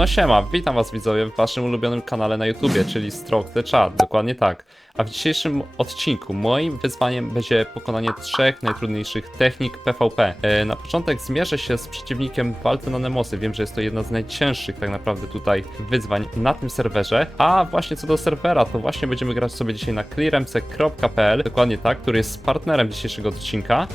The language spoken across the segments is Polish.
No siema, witam was widzowie w waszym ulubionym kanale na YouTubie, czyli Stroke the Chat, dokładnie tak. A w dzisiejszym odcinku moim wyzwaniem będzie pokonanie trzech najtrudniejszych technik PvP. E, na początek zmierzę się z przeciwnikiem walce na Nemosy. Wiem, że jest to jedna z najcięższych tak naprawdę tutaj wyzwań na tym serwerze. A właśnie co do serwera, to właśnie będziemy grać sobie dzisiaj na clearmc.pl, dokładnie tak, który jest partnerem dzisiejszego odcinka.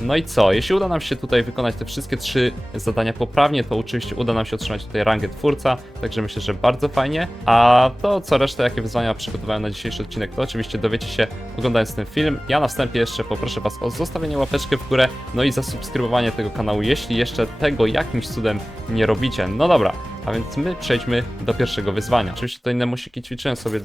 No i co, jeśli uda nam się tutaj wykonać te wszystkie trzy zadania poprawnie, to oczywiście uda nam się otrzymać tutaj rangę twórca, także myślę, że bardzo fajnie. A to co resztę, jakie wyzwania przygotowałem na dzisiejszy odcinek, to oczywiście dowiecie się oglądając ten film. Ja na wstępie jeszcze poproszę was o zostawienie łapeczki w górę, no i zasubskrybowanie tego kanału, jeśli jeszcze tego jakimś cudem nie robicie. No dobra, a więc my przejdźmy do pierwszego wyzwania. Oczywiście tutaj nemusiki ćwiczyłem sobie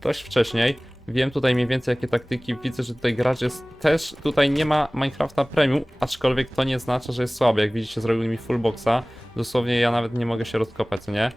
dość wcześniej. Wiem tutaj mniej więcej jakie taktyki. Widzę, że tutaj gracz jest też tutaj nie ma Minecrafta Premium, aczkolwiek to nie znaczy, że jest słaby. Jak widzicie, zrobił mi full boxa. Dosłownie ja nawet nie mogę się rozkopać, co nie?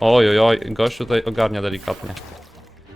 Oj, oj, oj, gość tutaj ogarnia delikatnie.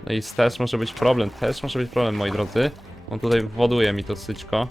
No i też może być problem, też może być problem, moi drodzy. On tutaj woduje mi to syćko.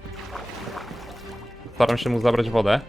Staram się mu zabrać wodę.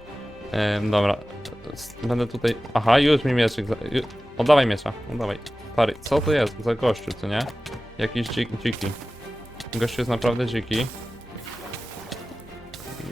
Ehm, dobra. Będę tutaj... Aha, już mi mieczyk... Za... ju- Oddawaj miecza, oddawaj. Pary, co to jest za gościu, co nie? Jakiś dzik, dziki. Gościu jest naprawdę dziki.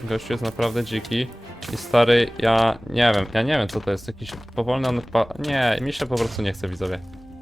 Gościu jest naprawdę dziki. I stary, ja nie wiem, ja nie wiem co to jest, jakiś powolny on. Nie, mi się po prostu nie chce widzowie.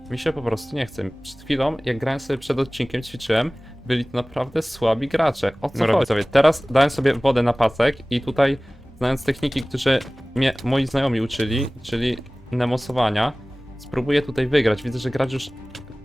Mi się po prostu nie chce. Przed chwilą, jak grałem sobie przed odcinkiem, ćwiczyłem, byli to naprawdę słabi gracze. O co chodzi? Sobie. Teraz dałem sobie wodę na pasek i tutaj, znając techniki, które mnie moi znajomi uczyli, czyli nemosowania, spróbuję tutaj wygrać. Widzę, że gracz już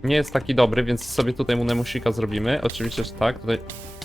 nie jest taki dobry, więc sobie tutaj mu nemusika zrobimy. Oczywiście, że tak, tutaj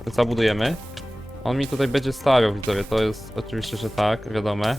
zabudujemy. On mi tutaj będzie stawiał, widzowie, to jest oczywiście, że tak, wiadome.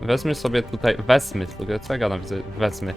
Wezmy sobie tutaj, wezmy, w ogóle co ja gadam, widzę, wezmy.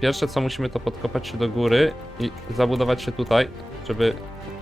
Pierwsze co musimy to podkopać się do góry i zabudować się tutaj, żeby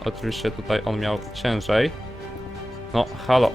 oczywiście tutaj on miał ciężej. No, halo,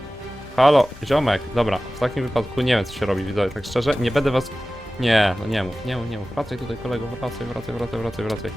halo, ziomek, dobra, w takim wypadku nie wiem co się robi, widzowie, tak szczerze, nie będę was... Nie, no nie mów, nie mów, nie mów, wracaj tutaj kolego, wracaj, wracaj, wracaj, wracaj, wracaj.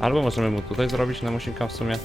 Albo możemy mu tutaj zrobić na musika w sumie,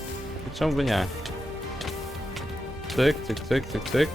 czemu by nie? Cyk, cyk, cyk, cyk, cyk.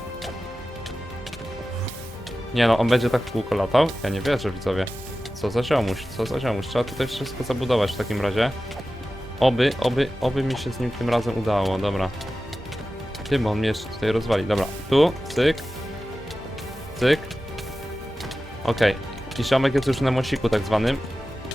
Nie no, on będzie tak w kółko latał? Ja nie wierzę, widzowie. Co za ziomuś, co za ziomuś. Trzeba tutaj wszystko zabudować w takim razie. Oby, oby, oby mi się z nim tym razem udało, dobra. Ty, bo on mnie jeszcze tutaj rozwali. Dobra, tu, cyk. Cyk. Okej. I ziomek jest już na mosiku tak zwanym.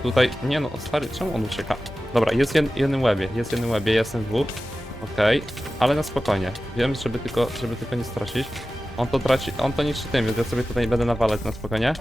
Tutaj, nie no, stary, czemu on ucieka? Dobra, jest jed, jednym łebie, jest jednym łebie, jestem w. Okej, ale na spokojnie. Wiem, żeby tylko, żeby tylko nie stracić. On to traci, on to niszczy tym, więc ja sobie tutaj będę nawalać na spokojnie.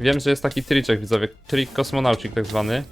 Wiem, że jest taki triczek, widzowie, trik kosmonaucik tak zwany.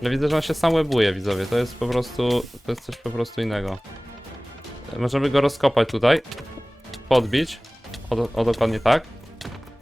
Ale widzę, że on się sam łebuje, widzowie, to jest po prostu, to jest coś po prostu innego. Możemy go rozkopać tutaj, podbić, o, o dokładnie tak.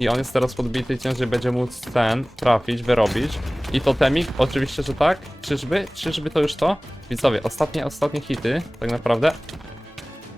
I on jest teraz podbity i ciężej będzie móc ten trafić, wyrobić. I totemik, oczywiście, że tak. Czyżby? Czyżby to już to? Widzowie, ostatnie, ostatnie hity, tak naprawdę.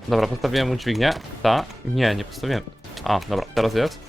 Dobra, postawiłem mu dźwignię. Ta? Nie, nie postawiłem. A, dobra, teraz jest.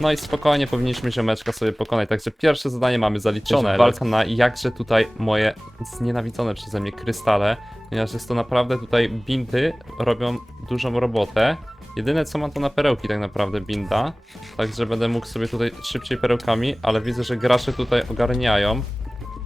No i spokojnie powinniśmy ziomeczka sobie pokonać. Także pierwsze zadanie mamy zaliczone. Walka na jakże tutaj moje znienawidzone przeze mnie krystale. Ponieważ jest to naprawdę tutaj bindy robią dużą robotę. Jedyne co mam to na perełki tak naprawdę binda. Także będę mógł sobie tutaj szybciej perełkami, ale widzę, że gracze tutaj ogarniają.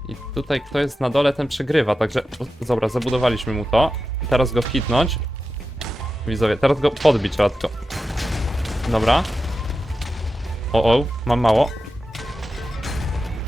I tutaj kto jest na dole, ten przegrywa, także... Dobra, zabudowaliśmy mu to. Teraz go hitnąć. Widzowie, teraz go podbić trzeba. Dobra. O, o, mam mało.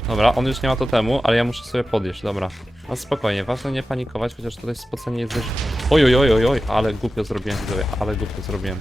Dobra, on już nie ma totemu, ale ja muszę sobie podjeść, dobra. No spokojnie, ważne nie panikować, chociaż tutaj spocenie jest dość... Oj, oj, oj, oj, oj, ale głupio zrobiłem, widzowie, ale głupio zrobiłem.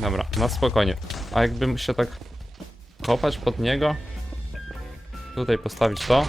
Dobra, na spokojnie. A jakbym się tak kopać pod niego, tutaj postawić to,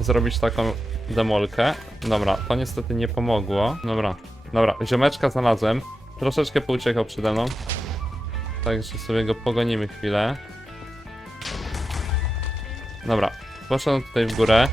zrobić taką demolkę. Dobra, to niestety nie pomogło. Dobra, dobra, ziomeczka znalazłem. Troszeczkę pouciekał przede mną. Także sobie go pogonimy chwilę. Dobra, poszedłem tutaj w górę.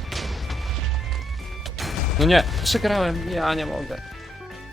No nie, przegrałem, ja nie mogę.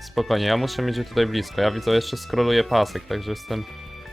Spokojnie, ja muszę mieć je tutaj blisko. Ja widzę, jeszcze scrolluję pasek, także jestem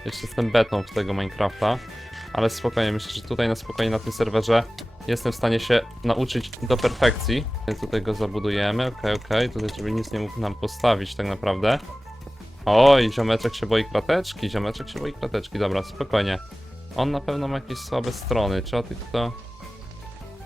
jeszcze jestem betą w tego Minecrafta. Ale spokojnie, myślę, że tutaj na spokojnie na tym serwerze jestem w stanie się nauczyć do perfekcji. Tutaj go zabudujemy, okej, okej, tutaj żeby nic nie mógł nam postawić tak naprawdę. Oj, ziomeczek się boi krateczki, ziomeczek się boi krateczki, dobra, spokojnie. On na pewno ma jakieś słabe strony, trzeba tylko to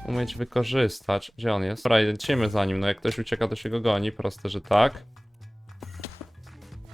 umieć wykorzystać. Gdzie on jest? Dobra, lecimy za nim, no jak ktoś ucieka, to się go goni, proste, że tak.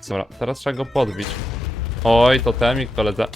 Dobra, teraz trzeba go podbić. Oj, to temik, koledze.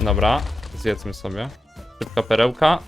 Dobra, zjedzmy sobie. Szybka perełka.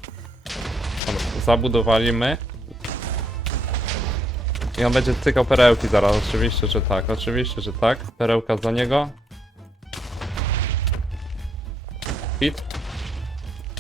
Dobra, zabudowaliśmy. I on będzie tykał perełki zaraz, oczywiście, że tak, oczywiście, że tak. Perełka za niego. Hit.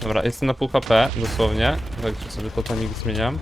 Dobra, jestem na pół HP, dosłownie. Także sobie totemik zmieniam.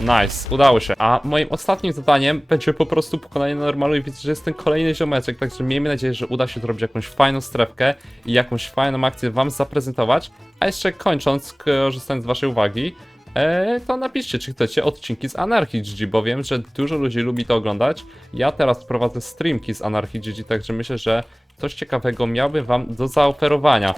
Nice, udało się. A moim ostatnim zadaniem będzie po prostu pokonanie normalu i widzę, że jest ten kolejny ziomeczek, także miejmy nadzieję, że uda się zrobić jakąś fajną strefkę i jakąś fajną akcję wam zaprezentować. A jeszcze kończąc, korzystając z waszej uwagi, e, to napiszcie, czy chcecie odcinki z Anarchii GG, bo wiem, że dużo ludzi lubi to oglądać. Ja teraz prowadzę streamki z Anarchii GG, także myślę, że coś ciekawego miałbym wam do zaoferowania.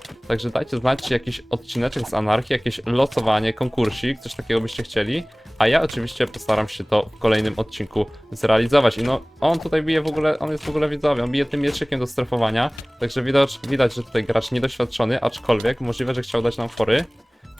Także dajcie znać, jakiś odcineczek z Anarchii, jakieś losowanie, konkursik, coś takiego byście chcieli. A ja oczywiście postaram się to w kolejnym odcinku zrealizować. I no, on tutaj bije w ogóle, on jest w ogóle widzowy, on bije tym mieczykiem do strefowania. Także widać, widać, że tutaj gracz niedoświadczony, aczkolwiek możliwe, że chciał dać nam fory.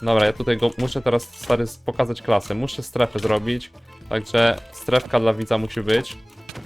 Dobra, ja tutaj go muszę teraz stary pokazać klasę. Muszę strefę zrobić. Także strefka dla widza musi być.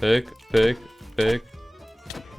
Pyk, pyk, pyk.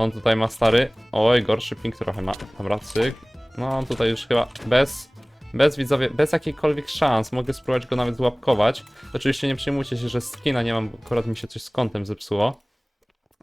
On tutaj ma stary. Oj, gorszy ping trochę ma. Dobra, cyk. No, tutaj już chyba bez. Bez widzowie, bez jakiejkolwiek szans. Mogę spróbować go nawet złapkować. Oczywiście nie przejmujcie się, że skina nie mam, bo akurat mi się coś z kątem zepsuło.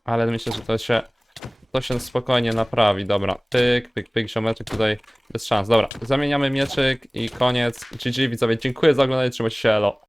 Ale myślę, że to się. To się spokojnie naprawi. Dobra, pyk, pyk, pyk, ziomeczek tutaj bez szans. Dobra, zamieniamy mieczyk i koniec. GG widzowie, dziękuję za oglądanie, trzymajcie się, elo.